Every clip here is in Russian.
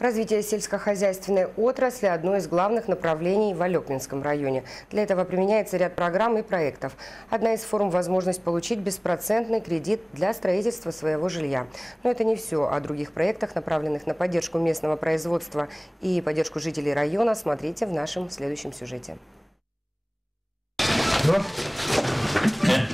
Развитие сельскохозяйственной отрасли – одно из главных направлений в Алекминском районе. Для этого применяется ряд программ и проектов. Одна из форм – возможность получить беспроцентный кредит для строительства своего жилья. Но это не все. О других проектах, направленных на поддержку местного производства и поддержку жителей района, смотрите в нашем следующем сюжете.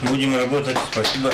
Будем работать. Спасибо.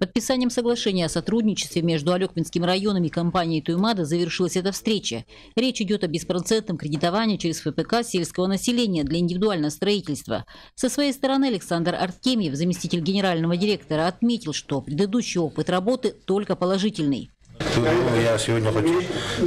Подписанием соглашения о сотрудничестве между Алекминским районом и компанией Туймада завершилась эта встреча. Речь идет о беспроцентном кредитовании через ФПК сельского населения для индивидуального строительства. Со своей стороны Александр Арткемьев, заместитель генерального директора, отметил, что предыдущий опыт работы только положительный. Тут, ну, я сегодня хочу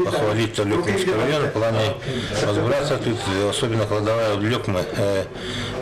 похвалить Лекминский район в плане возбраться. Тут особенно кладовая Лекмы, э,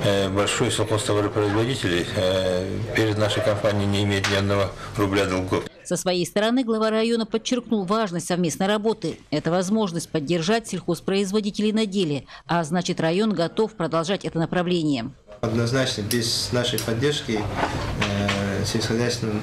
э, большой сельхозтоваропроизводитель, э, перед нашей компанией не имеет ни одного рубля долгов. Со своей стороны глава района подчеркнул важность совместной работы. Это возможность поддержать сельхозпроизводителей на деле, а значит район готов продолжать это направление. Однозначно, без нашей поддержки э, сельскохозяйственным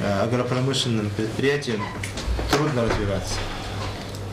э, агропромышленным предприятиям трудно развиваться.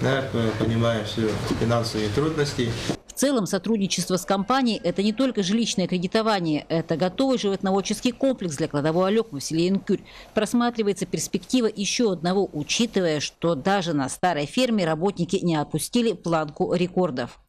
Да, понимая всю финансовые трудности. В целом сотрудничество с компанией – это не только жилищное кредитование, это готовый животноводческий комплекс для кладовой Алекмы в селе Инкюрь. Просматривается перспектива еще одного, учитывая, что даже на старой ферме работники не опустили планку рекордов.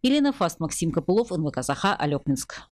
Елена Фаст, Максим Копылов, НВК «Саха», Алекминск.